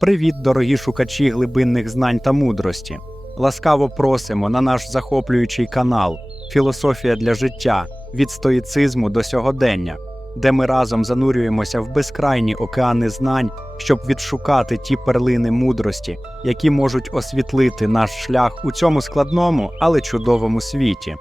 Привіт, дорогі шукачі глибинних знань та мудрості. Ласкаво просимо на наш захоплюючий канал Філософія для життя від стоїцизму до сьогодення, де ми разом занурюємося в безкрайні океани знань, щоб відшукати ті перлини мудрості, які можуть освітлити наш шлях у цьому складному, але чудовому світі.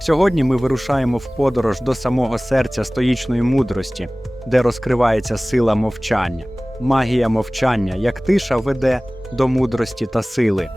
Сьогодні ми вирушаємо в подорож до самого серця стоїчної мудрості, де розкривається сила мовчання. Магія мовчання, як тиша веде до мудрості та сили.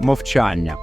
Мовчання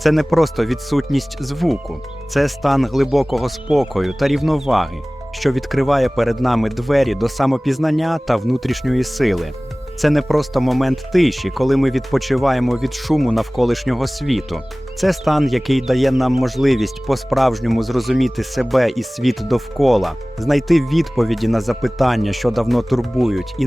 це не просто відсутність звуку, це стан глибокого спокою та рівноваги, що відкриває перед нами двері до самопізнання та внутрішньої сили. Це не просто момент тиші, коли ми відпочиваємо від шуму навколишнього світу. Це стан, який дає нам можливість по-справжньому зрозуміти себе і світ довкола, знайти відповіді на запитання, що давно турбують, і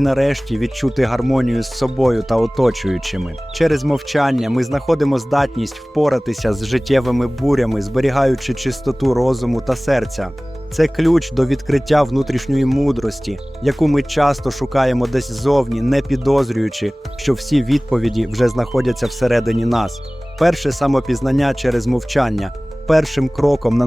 нарешті відчути гармонію з собою та оточуючими. Через мовчання ми знаходимо здатність впоратися з життєвими бурями, зберігаючи чистоту розуму та серця. Це ключ до відкриття внутрішньої мудрості, яку ми часто шукаємо десь ззовні, не підозрюючи, що всі відповіді вже знаходяться всередині нас. Перше самопізнання через мовчання. Першим кроком на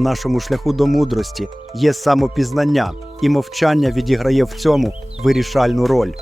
нашому шляху до мудрості є самопізнання, і мовчання відіграє в цьому вирішальну роль.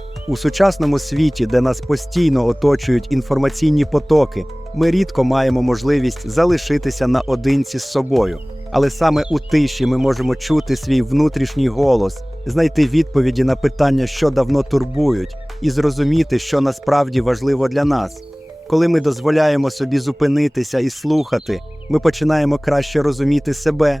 У сучасному світі, де нас постійно оточують інформаційні потоки, ми рідко маємо можливість залишитися наодинці з собою. Але саме у тиші ми можемо чути свій внутрішній голос, знайти відповіді на питання, що давно турбують, і зрозуміти, що насправді важливо для нас. Коли ми дозволяємо собі зупинитися і слухати, ми починаємо краще розуміти себе,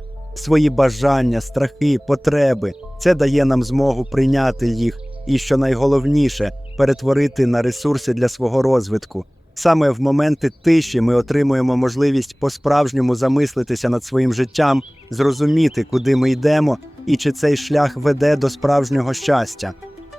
свої бажання, страхи, потреби. Це дає нам змогу прийняти їх і, що найголовніше, перетворити на ресурси для свого розвитку. Саме в моменти тиші ми отримуємо можливість по-справжньому замислитися над своїм життям, зрозуміти, куди ми йдемо і чи цей шлях веде до справжнього щастя.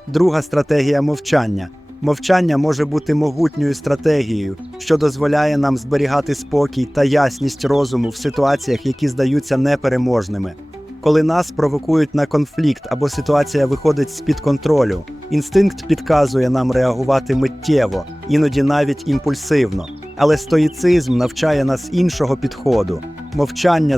Друга стратегія мовчання. Мовчання може бути могутньою стратегією, що дозволяє нам зберігати спокій та ясність розуму в ситуаціях, які здаються непереможними. Коли нас провокують на конфлікт або ситуація виходить з-під контролю, інстинкт підказує нам реагувати миттєво, іноді навіть імпульсивно. Але стоїцизм навчає нас іншого підходу. Мовчання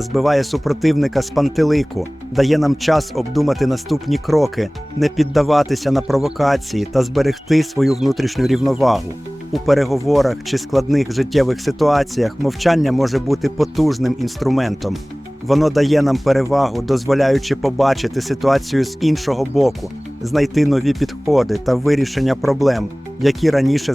збиває супротивника з пантелику, дає нам час обдумати наступні кроки, не піддаватися на провокації та зберегти свою внутрішню рівновагу. У переговорах чи складних життєвих ситуаціях мовчання може бути потужним інструментом. Воно дає нам перевагу, дозволяючи побачити ситуацію з іншого боку, знайти нові підходи та вирішення проблем, які раніше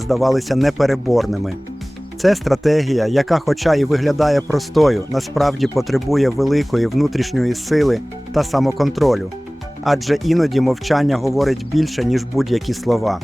здавалися непереборними. Це стратегія, яка, хоча і виглядає простою, насправді потребує великої внутрішньої сили та самоконтролю, адже іноді мовчання говорить більше, ніж будь-які слова.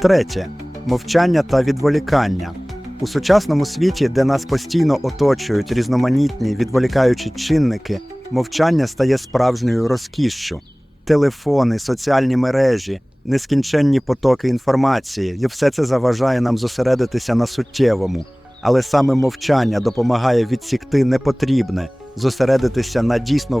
Третє мовчання та відволікання. У сучасному світі, де нас постійно оточують різноманітні відволікаючі чинники, мовчання стає справжньою розкішшю. Телефони, соціальні мережі, нескінченні потоки інформації, і все це заважає нам зосередитися на суттєвому. Але саме мовчання допомагає відсікти непотрібне, зосередитися на дійсно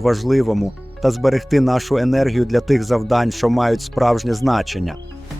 важливому та зберегти нашу енергію для тих завдань, що мають справжнє значення.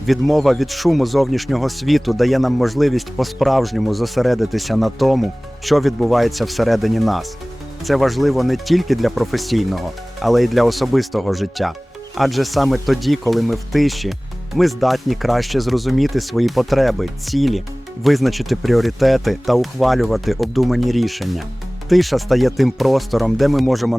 Відмова від шуму зовнішнього світу дає нам можливість по-справжньому зосередитися на тому, що відбувається всередині нас. Це важливо не тільки для професійного, але й для особистого життя. Адже саме тоді, коли ми в тиші, ми здатні краще зрозуміти свої потреби, цілі, визначити пріоритети та ухвалювати обдумані рішення. Тиша стає тим простором, де ми можемо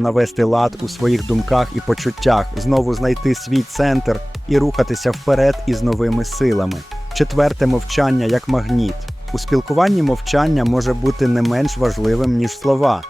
навести лад у своїх думках і почуттях, знову знайти свій центр і рухатися вперед із новими силами. Четверте мовчання як магніт. У спілкуванні мовчання може бути не менш важливим, ніж слова.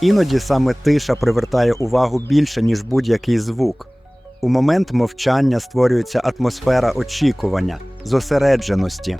Іноді саме тиша привертає увагу більше, ніж будь-який звук. У момент мовчання створюється атмосфера очікування, зосередженості.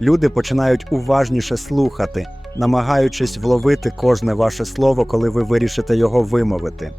Люди починають уважніше слухати, намагаючись вловити кожне ваше слово, коли ви вирішите його вимовити.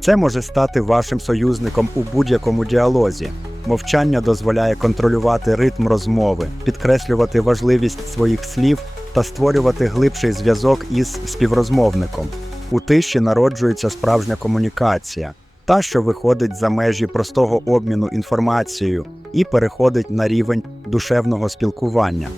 Це може стати вашим союзником у будь-якому діалозі. Мовчання дозволяє контролювати ритм розмови, підкреслювати важливість своїх слів та створювати глибший зв'язок із співрозмовником. У тиші народжується справжня комунікація, та, що виходить за межі простого обміну інформацією. і переходить на рівень душевного спілкування.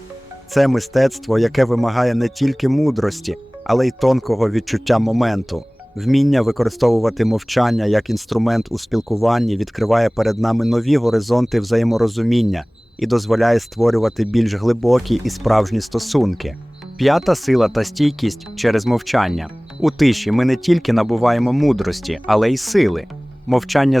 Це мистецтво, яке вимагає не тільки мудрості, але й тонкого відчуття моменту. Вміння використовувати мовчання як інструмент у спілкуванні відкриває перед нами нові горизонти взаєморозуміння і дозволяє створювати більш глибокі і справжні стосунки. П'ята сила та стійкість через мовчання. У тиші ми не тільки набуваємо мудрості, але й сили. Мовчання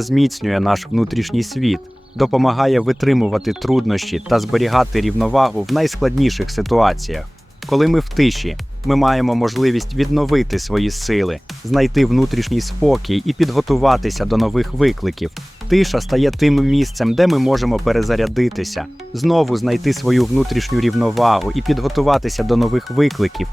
зміцнює наш внутрішній світ, допомагає витримувати труднощі та зберігати рівновагу в найскладніших ситуаціях. Коли ми в тиші, ми маємо можливість відновити свої сили, знайти внутрішній спокій і підготуватися до нових викликів. Тиша стає тим місцем, де ми можемо перезарядитися, знову знайти свою внутрішню рівновагу і підготуватися до нових викликів,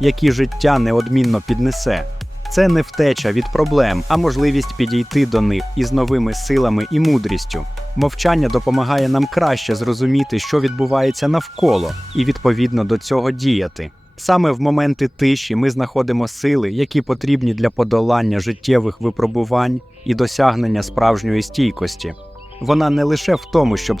які життя неодмінно піднесе. Це не втеча від проблем, а можливість підійти до них із новими силами і мудрістю. Мовчання допомагає нам краще зрозуміти, що відбувається навколо, і відповідно до цього діяти. Саме в моменти тиші ми знаходимо сили, які потрібні для подолання життєвих випробувань і досягнення справжньої стійкості. Вона не лише в тому, щоб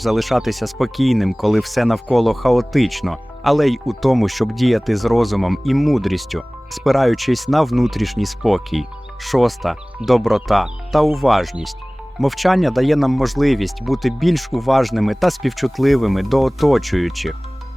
залишатися спокійним, коли все навколо хаотично, але й у тому, щоб діяти з розумом і мудрістю, спираючись на внутрішній спокій. Шоста доброта та уважність. Мовчання дає нам можливість бути більш уважними та співчутливими до оточуючих.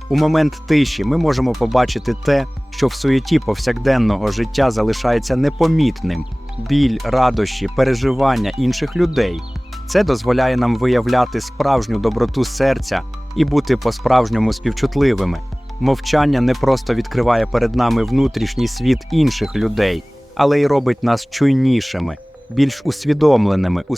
У момент тиші ми можемо побачити те, що в суєті повсякденного життя залишається непомітним біль, радощі, переживання інших людей. Це дозволяє нам виявляти справжню доброту серця і бути по-справжньому співчутливими. Мовчання не просто відкриває перед нами внутрішній світ інших людей, але й робить нас чуйнішими, більш усвідомленими у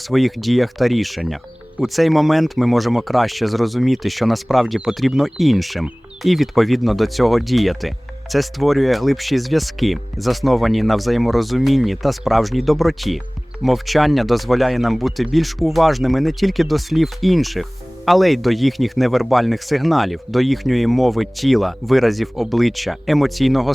своїх діях та рішеннях. У цей момент ми можемо краще зрозуміти, що насправді потрібно іншим, і відповідно до цього діяти. Це створює глибші зв'язки, засновані на взаєморозумінні та справжній доброті. Мовчання дозволяє нам бути більш уважними не тільки до слів інших, але й до їхніх невербальних сигналів, до їхньої мови тіла, виразів обличчя, емоційного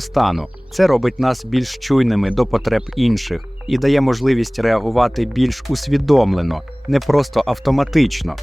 стану. Це робить нас більш чуйними до потреб інших і дає можливість реагувати більш усвідомлено, не просто автоматично.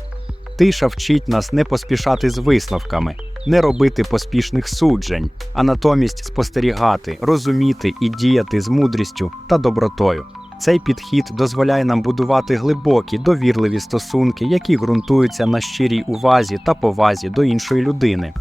Тиша вчить нас не поспішати з висновками, не робити поспішних суджень, а натомість спостерігати, розуміти і діяти з мудрістю та добротою. Цей підхід дозволяє нам будувати глибокі, довірливі стосунки, які ґрунтуються на щирій увазі та повазі до іншої людини.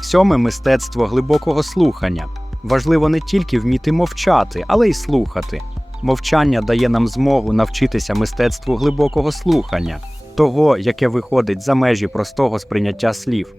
Сьоме мистецтво глибокого слухання. Важливо не тільки вміти мовчати, але й слухати. Мовчання дає нам змогу навчитися мистецтву глибокого слухання, того, яке виходить за межі простого сприйняття слів.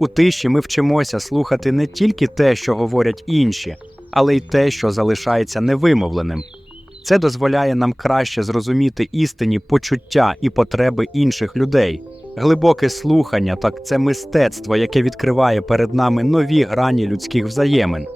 У тиші ми вчимося слухати не тільки те, що говорять інші, але й те, що залишається невимовленим. Це дозволяє нам краще зрозуміти істинні почуття і потреби інших людей. Глибоке слухання так це мистецтво, яке відкриває перед нами нові грані людських взаємин.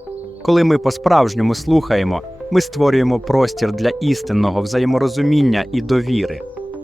Коли ми по-справжньому слухаємо, ми створюємо простір для істинного взаєморозуміння і довіри.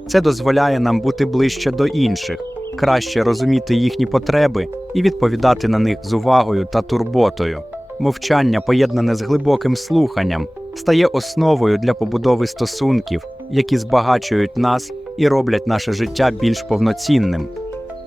Це дозволяє нам бути ближче до інших, краще розуміти їхні потреби і відповідати на них з увагою та турботою. Мовчання, поєднане з глибоким слуханням, стає основою для побудови стосунків, які збагачують нас і роблять наше життя більш повноцінним.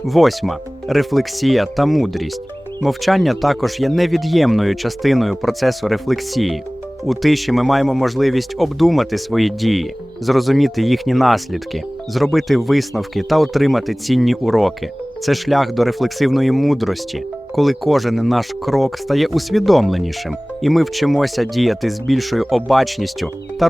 Восьма рефлексія та мудрість. Мовчання також є невід'ємною частиною процесу рефлексії. У тиші ми маємо можливість обдумати свої дії, зрозуміти їхні наслідки, зробити висновки та отримати цінні уроки. Це шлях до рефлексивної мудрості, коли кожен наш крок стає усвідомленішим, і ми вчимося діяти з більшою обачністю та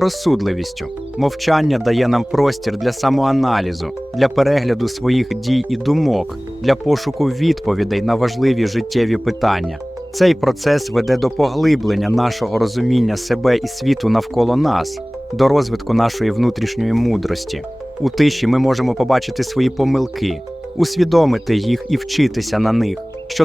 розсудливістю. Мовчання дає нам простір для самоаналізу, для перегляду своїх дій і думок, для пошуку відповідей на важливі життєві питання. Цей процес веде до поглиблення нашого розуміння себе і світу навколо нас, до розвитку нашої внутрішньої мудрості. У тиші ми можемо побачити свої помилки, усвідомити їх і вчитися на них, що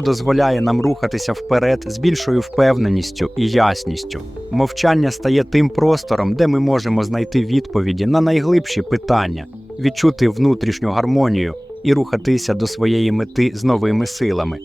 дозволяє нам рухатися вперед з більшою впевненістю і ясністю. Мовчання стає тим простором, де ми можемо знайти відповіді на найглибші питання, відчути внутрішню гармонію і рухатися до своєї мети з новими силами.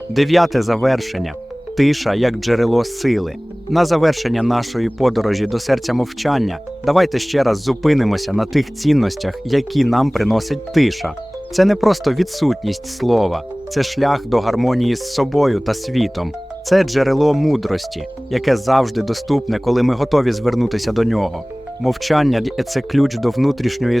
Дев'яте завершення тиша як джерело сили. На завершення нашої подорожі до серця мовчання давайте ще раз зупинимося на тих цінностях, які нам приносить тиша. Це не просто відсутність слова, це шлях до гармонії з собою та світом. Це джерело мудрості, яке завжди доступне, коли ми готові звернутися до нього. Мовчання це ключ до внутрішньої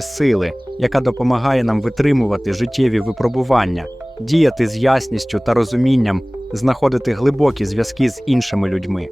сили, яка допомагає нам витримувати життєві випробування, діяти з ясністю та розумінням, знаходити глибокі зв'язки з іншими людьми.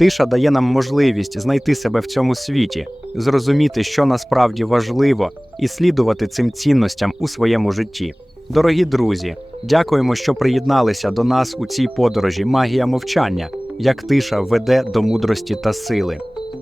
Тиша дає нам можливість знайти себе в цьому світі, зрозуміти, що насправді важливо, і слідувати цим цінностям у своєму житті. Дорогі друзі, дякуємо, що приєдналися до нас у цій подорожі магія мовчання, як тиша веде до мудрості та сили.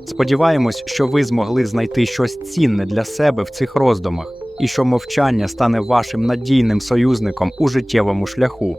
Сподіваємось, що ви змогли знайти щось цінне для себе в цих роздумах, і що мовчання стане вашим надійним союзником у життєвому шляху.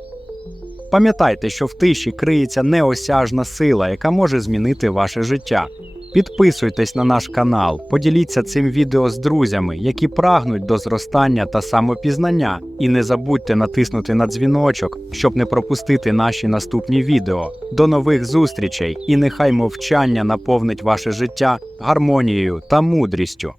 Пам'ятайте, що в тиші криється неосяжна сила, яка може змінити ваше життя. Підписуйтесь на наш канал, поділіться цим відео з друзями, які прагнуть до зростання та самопізнання, і не забудьте натиснути на дзвіночок, щоб не пропустити наші наступні відео. До нових зустрічей, і нехай мовчання наповнить ваше життя гармонією та мудрістю.